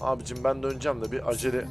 Abicim ben döneceğim de bir acele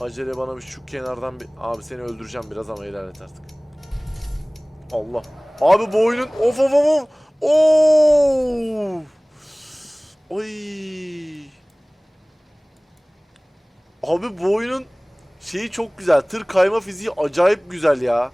acele bana bir şu kenardan bir abi seni öldüreceğim biraz ama ilerlet artık. Allah. Abi bu oyunun of of of of. Oy. Abi bu oyunun şeyi çok güzel. Tır kayma fiziği acayip güzel ya.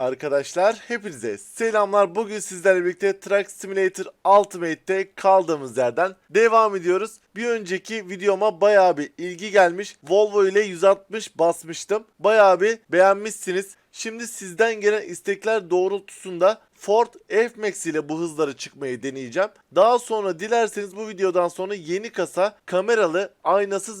Arkadaşlar hepinize selamlar. Bugün sizlerle birlikte Truck Simulator Ultimate'te kaldığımız yerden devam ediyoruz. Bir önceki videoma bayağı bir ilgi gelmiş. Volvo ile 160 basmıştım. Bayağı bir beğenmişsiniz. Şimdi sizden gelen istekler doğrultusunda Ford F-Max ile bu hızları çıkmayı deneyeceğim. Daha sonra dilerseniz bu videodan sonra yeni kasa kameralı aynasız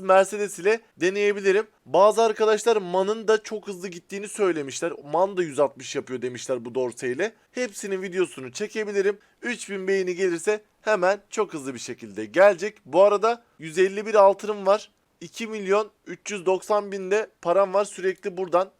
Mercedes ile deneyebilirim. Bazı arkadaşlar MAN'ın da çok hızlı gittiğini söylemişler. MAN da 160 yapıyor demişler bu Dorse ile. Hepsinin videosunu çekebilirim. 3000 beğeni gelirse hemen çok hızlı bir şekilde gelecek. Bu arada 151 altınım var. 2 milyon 390 binde param var sürekli buradan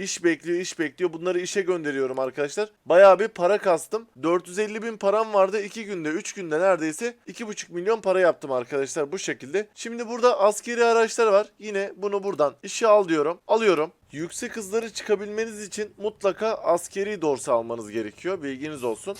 İş bekliyor, iş bekliyor. Bunları işe gönderiyorum arkadaşlar. Bayağı bir para kastım. 450 bin param vardı. 2 günde, 3 günde neredeyse 2,5 milyon para yaptım arkadaşlar bu şekilde. Şimdi burada askeri araçlar var. Yine bunu buradan işe al diyorum. Alıyorum. Yüksek hızları çıkabilmeniz için mutlaka askeri dorsa almanız gerekiyor. Bilginiz olsun.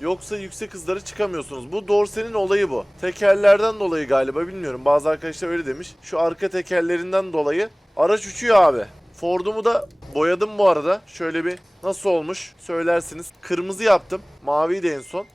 Yoksa yüksek hızları çıkamıyorsunuz. Bu dorsenin olayı bu. Tekerlerden dolayı galiba bilmiyorum. Bazı arkadaşlar öyle demiş. Şu arka tekerlerinden dolayı araç uçuyor abi. Ford'umu da boyadım bu arada. Şöyle bir nasıl olmuş söylersiniz. Kırmızı yaptım. Maviyi de en son.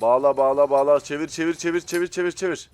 Bağla bağla bağla. Çevir çevir çevir çevir çevir çevir.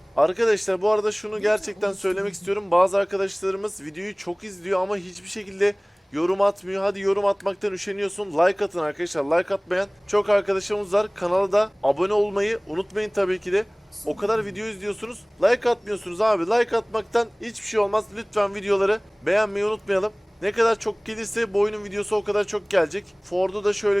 Arkadaşlar bu arada şunu gerçekten söylemek istiyorum. Bazı arkadaşlarımız videoyu çok izliyor ama hiçbir şekilde yorum atmıyor. Hadi yorum atmaktan üşeniyorsun. Like atın arkadaşlar. Like atmayan çok arkadaşımız var. Kanala da abone olmayı unutmayın tabii ki de. O kadar video izliyorsunuz. Like atmıyorsunuz abi. Like atmaktan hiçbir şey olmaz. Lütfen videoları beğenmeyi unutmayalım. Ne kadar çok gelirse bu videosu o kadar çok gelecek. Ford'u da şöyle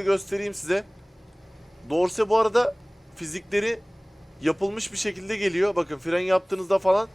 göstereyim size. Dorse bu arada fizikleri yapılmış bir şekilde geliyor. Bakın fren yaptığınızda falan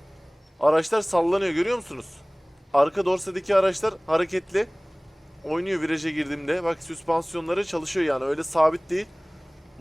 araçlar sallanıyor görüyor musunuz? Arka dorsedeki araçlar hareketli. Oynuyor viraja girdiğimde. Bak süspansiyonları çalışıyor yani öyle sabit değil.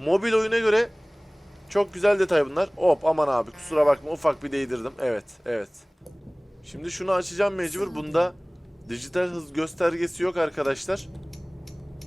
Mobil oyuna göre çok güzel detay bunlar. Hop aman abi kusura bakma ufak bir değdirdim. Evet evet. Şimdi şunu açacağım mecbur. Bunda dijital hız göstergesi yok arkadaşlar.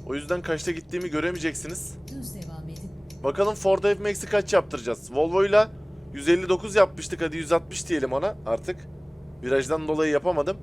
O yüzden kaçta gittiğimi göremeyeceksiniz. Bakalım Ford F-Max'i kaç yaptıracağız? Volvo'yla 159 yapmıştık. Hadi 160 diyelim ona artık. Virajdan dolayı yapamadım.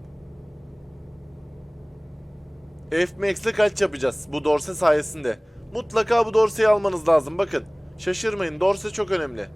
F-Max'le kaç yapacağız bu dorse sayesinde? Mutlaka bu dorseyi almanız lazım. Bakın. Şaşırmayın. Dorse çok önemli.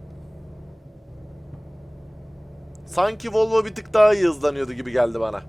Sanki Volvo bir tık daha iyi hızlanıyordu gibi geldi bana.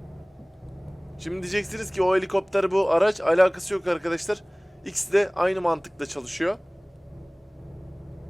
Şimdi diyeceksiniz ki o helikopter bu araç alakası yok arkadaşlar. İkisi de aynı mantıkla çalışıyor.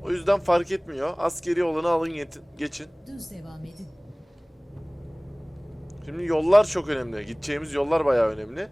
O yüzden fark etmiyor. Askeri olanı alın yetin- geçin. Düz devam edin. Şimdi yollar çok önemli. Gideceğimiz yollar bayağı önemli.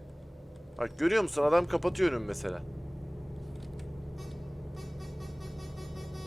Bak görüyor musun? Adam kapatıyor önümü mesela.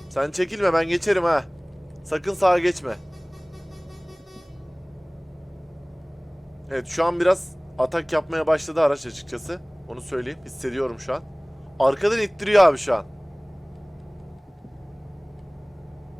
Sen çekilme ben geçerim ha. Sakın sağa geçme. Evet şu an biraz atak yapmaya başladı araç açıkçası. Onu söyleyeyim. Hissediyorum şu an. Arkadan ittiriyor abi şu an.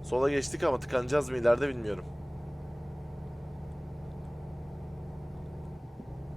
Sola geçtik ama tıkanacağız mı ileride bilmiyorum.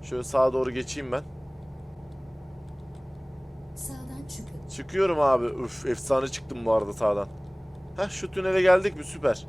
Şöyle sağa doğru geçeyim ben. Sağdan çıkın. Çıkıyorum abi. Üf efsane çıktım bu arada sağdan. Heh şu tünele geldik mi süper.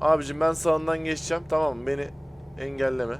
Abicim ben sağından geçeceğim tamam? Beni engelleme.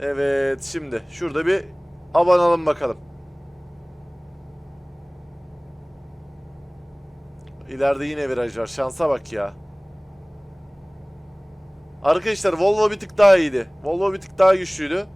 Evet şimdi şurada bir abanalım bakalım. İleride yine viraj var. Şansa bak ya. Arkadaşlar Volvo bir tık daha iyiydi. Volvo bir tık daha güçlüydü.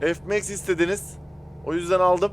F-Max istediniz. O yüzden aldım.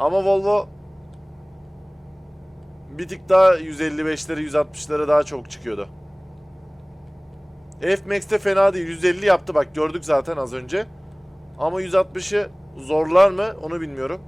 Ama Volvo bir tık daha 155'lere 160'lara daha çok çıkıyordu. F-Max de fena değil. 150 yaptı bak gördük zaten az önce. Ama 160'ı zorlar mı onu bilmiyorum.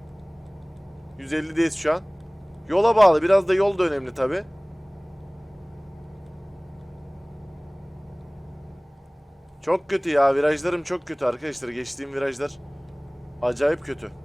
150'deyiz şu an. Yola bağlı. Biraz da yol da önemli tabi. Çok kötü ya. Virajlarım çok kötü arkadaşlar. Geçtiğim virajlar acayip kötü.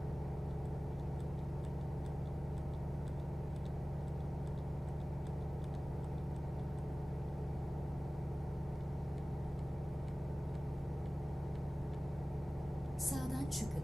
Sağdan çıkın.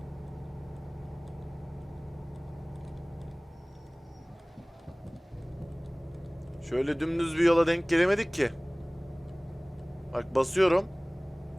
Şöyle dümdüz bir yola denk gelemedik ki. Bak basıyorum.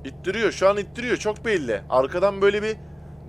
İttiriyor. Şu an ittiriyor. Çok belli. Arkadan böyle bir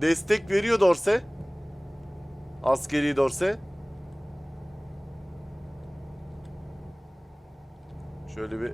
destek veriyor Dorse. Askeri Dorse. Şöyle bir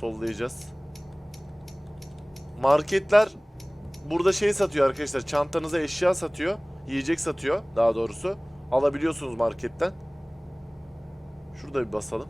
sollayacağız. Marketler burada şey satıyor arkadaşlar. Çantanıza eşya satıyor. Yiyecek satıyor daha doğrusu. Alabiliyorsunuz marketten. Şurada bir basalım.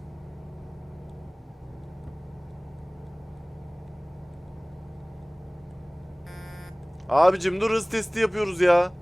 Abicim dur hız testi yapıyoruz ya.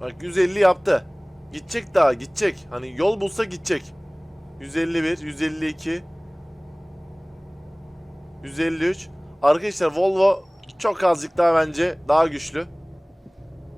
Bak 150 yaptı. Gidecek daha gidecek. Hani yol bulsa gidecek. 151, 152, 153. Arkadaşlar Volvo çok azıcık daha bence daha güçlü.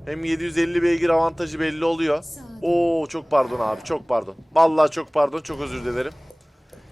Hem 750 beygir avantajı belli oluyor. Oo çok pardon abi çok pardon. Vallahi çok pardon çok özür dilerim.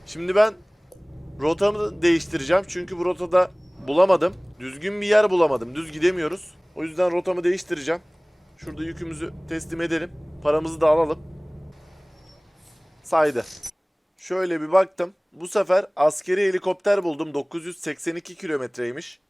Şimdi ben rotamı değiştireceğim. Çünkü bu rotada bulamadım. Düzgün bir yer bulamadım. Düz gidemiyoruz. O yüzden rotamı değiştireceğim. Şurada yükümüzü teslim edelim. Paramızı da alalım. Saydı. Şöyle bir baktım. Bu sefer askeri helikopter buldum. 982 kilometreymiş.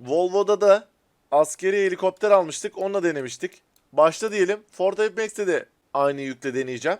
Volvo'da da askeri helikopter almıştık. Onunla denemiştik. Başta diyelim. Ford F-Max'te de aynı yükle deneyeceğim.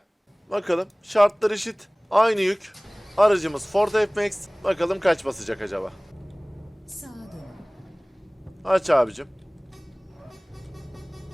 Bakalım. Şartlar eşit. Aynı yük. Aracımız Ford F-Max. Bakalım kaç basacak acaba. Aç abicim.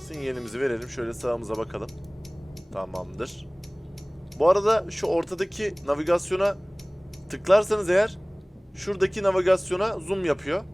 Sinyalimizi verelim. Şöyle sağımıza bakalım. Tamamdır. Bu arada şu ortadaki navigasyona tıklarsanız eğer şuradaki navigasyona zoom yapıyor.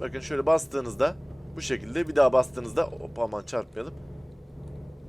Bakın şöyle bastığınızda bu şekilde bir daha bastığınızda hop aman çarpmayalım.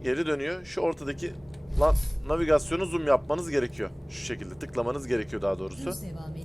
Geri dönüyor. Şu ortadaki lan navigasyonu zoom yapmanız gerekiyor. Şu şekilde tıklamanız gerekiyor daha doğrusu.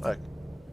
Bak.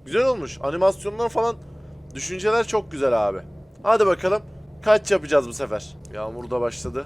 Güzel olmuş. Animasyonlar falan düşünceler çok güzel abi. Hadi bakalım. Kaç yapacağız bu sefer? Yağmur da başladı.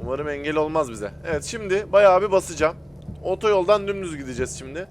Umarım engel olmaz bize. Evet şimdi bayağı bir basacağım. Otoyoldan dümdüz gideceğiz şimdi.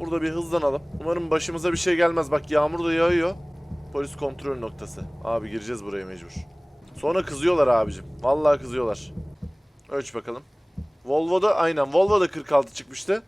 Burada bir hızlanalım. Umarım başımıza bir şey gelmez. Bak yağmur da yağıyor. Polis kontrol noktası. Abi gireceğiz buraya mecbur. Sonra kızıyorlar abicim. Vallahi kızıyorlar. Ölç bakalım. Volvo'da aynen Volvo'da 46 çıkmıştı.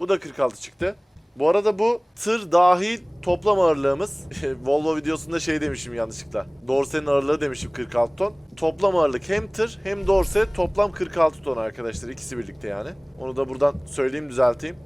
Bu da 46 çıktı. Bu arada bu tır dahil toplam ağırlığımız. Volvo videosunda şey demişim yanlışlıkla. Dorse'nin ağırlığı demişim 46 ton. Toplam ağırlık hem tır hem dorse toplam 46 ton arkadaşlar. ikisi birlikte yani. Onu da buradan söyleyeyim düzelteyim.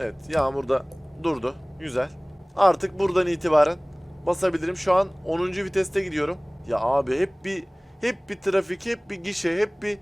Evet yağmur da durdu. Güzel. Artık buradan itibaren basabilirim. Şu an 10. viteste gidiyorum. Ya abi hep bir hep bir trafik, hep bir gişe, hep bir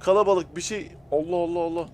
kalabalık bir şey. Allah Allah Allah.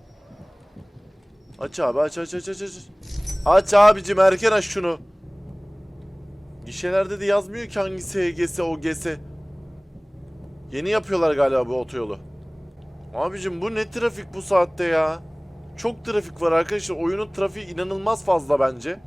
Aç abi aç aç aç aç aç. Aç abicim erken aç şunu. Gişelerde de yazmıyor ki hangisi HGS OGS. Yeni yapıyorlar galiba bu otoyolu. Abicim bu ne trafik bu saatte ya? Çok trafik var arkadaşlar. Oyunun trafiği inanılmaz fazla bence.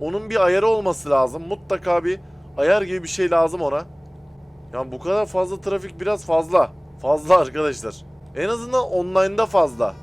Onun bir ayarı olması lazım. Mutlaka bir ayar gibi bir şey lazım ona. Yani bu kadar fazla trafik biraz fazla. Fazla arkadaşlar. En azından online'da fazla.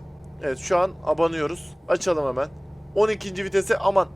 Evet şu an abanıyoruz. Açalım hemen. 12. vitese aman.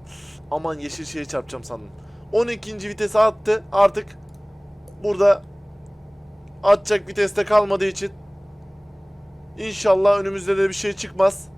Aman yeşil şeye çarpacağım sandım. 12. vitese attı. Artık burada atacak viteste kalmadığı için İnşallah önümüzde de bir şey çıkmaz.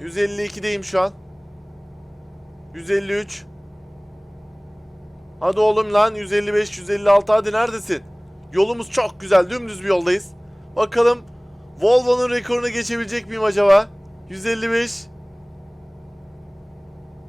%52'deyim şu an. 153. Hadi oğlum lan 155 156 hadi neredesin? Yolumuz çok güzel dümdüz bir yoldayız. Bakalım Volvo'nun rekorunu geçebilecek miyim acaba? 155.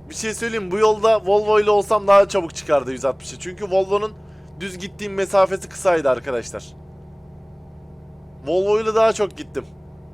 Bir şey söyleyeyim bu yolda Volvo ile olsam daha çabuk çıkardı 160'ı. Çünkü Volvo'nun düz gittiğim mesafesi kısaydı arkadaşlar. Volvo ile daha çok gittim.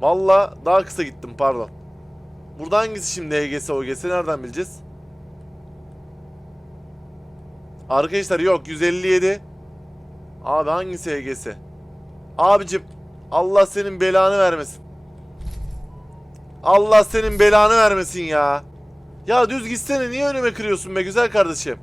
Valla daha kısa gittim pardon. Burada hangisi şimdi HGS OGS nereden bileceğiz? Arkadaşlar yok 157. Abi hangisi HGS? Abicim Allah senin belanı vermesin. Allah senin belanı vermesin ya. Ya düz gitsene niye önüme kırıyorsun be güzel kardeşim.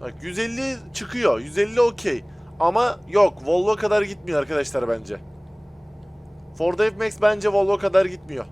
Bak 150 çıkıyor. 150 okey. Ama yok Volvo kadar gitmiyor arkadaşlar bence. Ford F-Max bence Volvo kadar gitmiyor.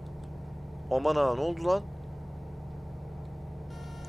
Aman ha ne oldu lan?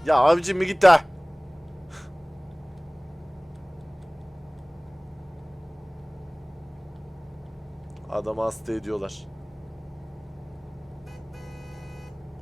Ya abicim bir git ha. Adamı hasta ediyorlar.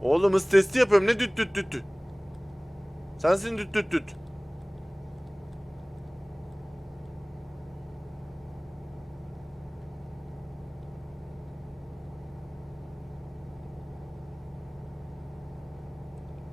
Oğlum hız testi yapıyorum ne düt düt düt düt. Sensin düt düt düt.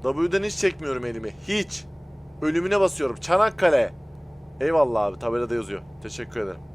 W'den hiç çekmiyorum elimi. Hiç. Ölümüne basıyorum. Çanakkale. Eyvallah abi tabelada yazıyor. Teşekkür ederim.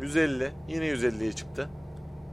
...150. Yine 150'ye çıktı.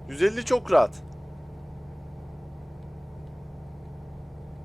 150 çok rahat.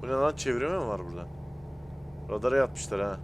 Bu ne lan çevirme mi var burada? Radara yatmışlar ha.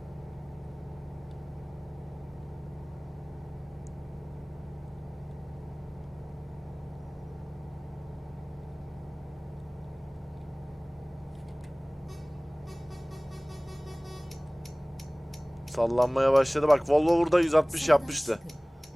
Sallanmaya başladı. Bak Volvo burada 160 Sağdan yapmıştı.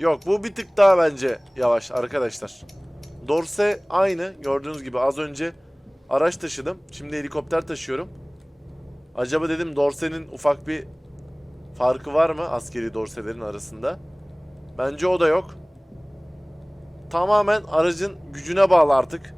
Yok bu bir tık daha bence yavaş arkadaşlar. Dorse aynı gördüğünüz gibi az önce araç taşıdım. Şimdi helikopter taşıyorum. Acaba dedim Dorse'nin ufak bir farkı var mı askeri Dorselerin arasında? Bence o da yok. Tamamen aracın gücüne bağlı artık.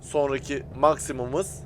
Sonraki maksimumumuz.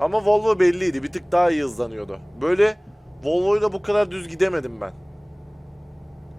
Ama Volvo belliydi. Bir tık daha iyi hızlanıyordu. Böyle Volvo'yla bu kadar düz gidemedim ben.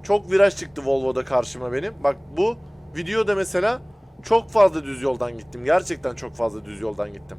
Çok viraj çıktı Volvo'da karşıma benim. Bak bu videoda mesela çok fazla düz yoldan gittim. Gerçekten çok fazla düz yoldan gittim.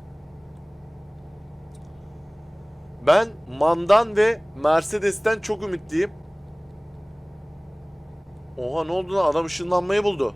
Ben Man'dan ve Mercedes'ten çok ümitliyim. Oha ne oldu lan? Adam ışınlanmayı buldu.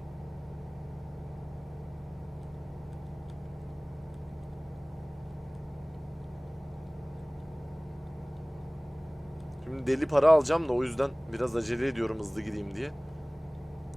Şimdi deli para alacağım da o yüzden biraz acele ediyorum hızlı gideyim diye.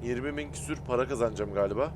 20 bin küsür para kazanacağım galiba.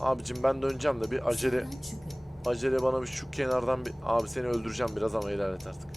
Abicim ben döneceğim de bir acele acele bana bir şu kenardan bir abi seni öldüreceğim biraz ama ilerlet artık.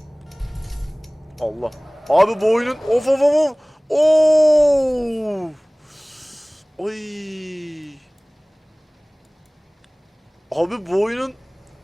Allah. Abi bu oyunun of of of of. Oo! Oy. Abi bu oyunun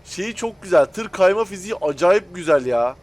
şeyi çok güzel. Tır kayma fiziği acayip güzel ya.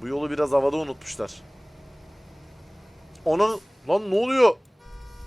Bu yolu biraz havada unutmuşlar. Ona lan ne oluyor?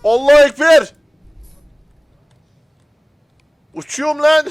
Allah ekber! Uçuyorum lan.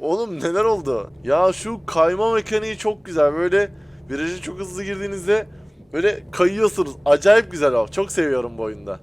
Oğlum neler oldu? Ya şu kayma mekaniği çok güzel. Böyle viraja çok hızlı girdiğinizde böyle kayıyorsunuz. Acayip güzel o. Çok seviyorum bu oyunda.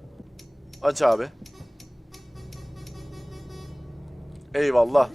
Aç abi. Eyvallah.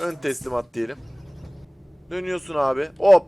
Ön teslimat diyelim. Dönüyorsun abi. Hop.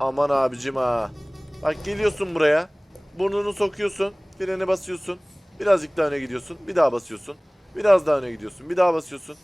Aman abicim ha. Bak geliyorsun buraya. Burnunu sokuyorsun. Freni basıyorsun. Birazcık daha öne gidiyorsun. Bir daha basıyorsun. Biraz daha öne gidiyorsun. Bir daha basıyorsun.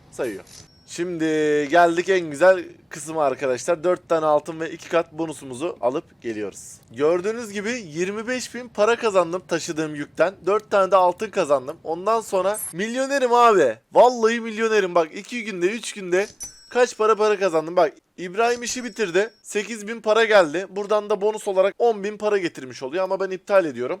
Sayıyor. Şimdi geldik en güzel kısmı arkadaşlar. 4 tane altın ve 2 kat bonusumuzu alıp geliyoruz. Gördüğünüz gibi 25 bin para kazandım taşıdığım yükten. 4 tane de altın kazandım. Ondan sonra milyonerim abi. Vallahi milyonerim bak 2 günde 3 günde kaç para para kazandım. Bak İbrahim işi bitirdi. 8 bin para geldi. Buradan da bonus olarak 10 bin para getirmiş oluyor ama ben iptal ediyorum.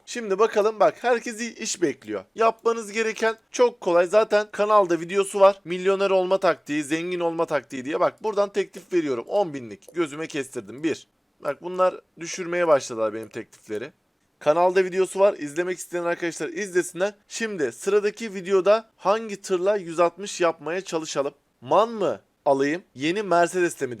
Şimdi bakalım bak herkesi iş bekliyor. Yapmanız gereken çok kolay. Zaten kanalda videosu var. Milyoner olma taktiği, zengin olma taktiği diye. Bak buradan teklif veriyorum. 10 binlik. Gözüme kestirdim. 1. Bak bunlar düşürmeye başladılar benim teklifleri. Kanalda videosu var. İzlemek isteyen arkadaşlar izlesinler. Şimdi sıradaki videoda hangi tırla 160 yapmaya çalışalım? Man mı alayım? Yeni Mercedes'te mi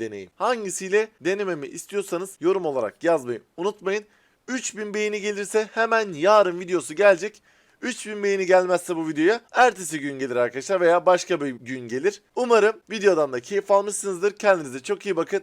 deneyeyim? Hangisiyle denememi istiyorsanız yorum olarak yazmayı unutmayın. 3000 beğeni gelirse hemen yarın videosu gelecek. 3000 beğeni gelmezse bu videoya ertesi gün gelir arkadaşlar veya başka bir gün gelir. Umarım videodan da keyif almışsınızdır. Kendinize çok iyi bakın.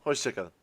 Hoşçakalın.